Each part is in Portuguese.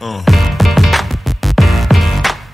Uh.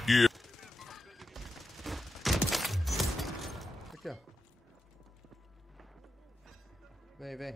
Yeah. Aqui, ó. Vem, vem.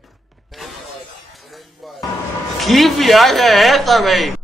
Que viagem é essa, véi?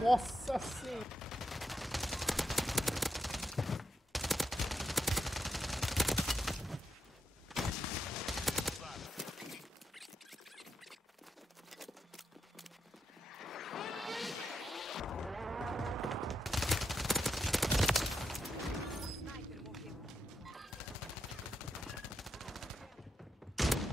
Nossa senhora.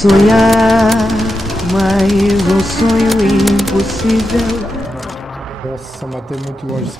Sonhar, mas um sonho impossível. Nossa, matei muito longe.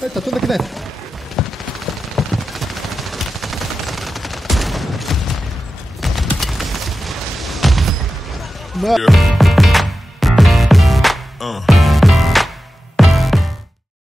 Ai, tá tudo aqui dentro. Yeah. Uh.